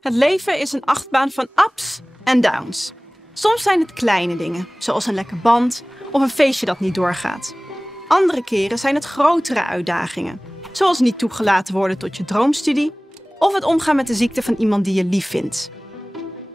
Het leven is een achtbaan van ups en downs. Soms zijn het kleine dingen, zoals een lekke band of een feestje dat niet doorgaat. Andere keren zijn het grotere uitdagingen, zoals niet toegelaten worden tot je droomstudie of het omgaan met de ziekte van iemand die je lief vindt.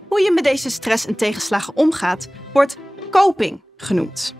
Hoe je met deze stress en tegenslagen omgaat, wordt coping genoemd.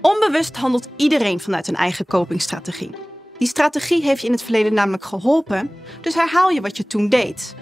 Onbewust handelt iedereen vanuit een eigen copingstrategie. Die strategie heeft je in het verleden namelijk geholpen, dus herhaal je wat je toen deed.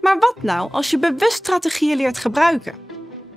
Maar wat nou als je bewust strategieën leert gebruiken?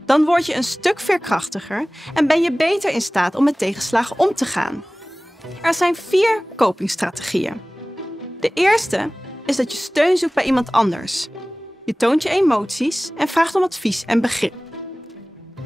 Dan word je een stuk veerkrachtiger en ben je beter in staat om met tegenslagen om te gaan. Er zijn vier copingstrategieën. De eerste is dat je steun zoekt bij iemand anders. Je toont je emoties en vraagt om advies en begrip.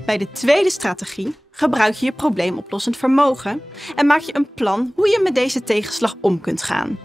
Bij de tweede strategie gebruik je je probleemoplossend vermogen en maak je een plan hoe je met deze tegenslag om kunt gaan.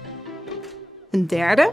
Een derde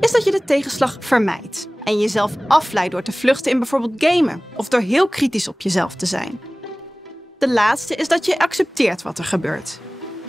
is dat je de tegenslag vermijdt en jezelf afleidt door te vluchten in bijvoorbeeld gamen of door heel kritisch op jezelf te zijn. De laatste is dat je accepteert wat er gebeurt.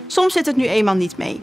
Soms zit het nu eenmaal niet mee.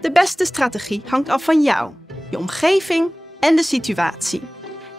De beste strategie hangt af van jou, je omgeving en de situatie.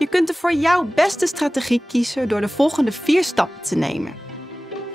Je kunt er voor jouw beste strategie kiezen door de volgende vier stappen te nemen.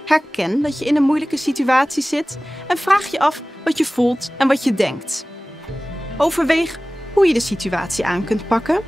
Herken dat je in een moeilijke situatie zit en vraag je af wat je voelt en wat je denkt. Overweeg hoe je de situatie aan kunt pakken.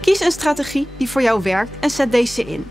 Kies een strategie die voor jou werkt en zet deze in.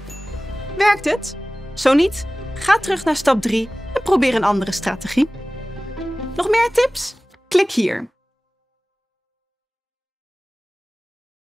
Werkt het? Zo niet, ga terug naar stap 3 en probeer een andere strategie. Nog meer tips? Klik hier.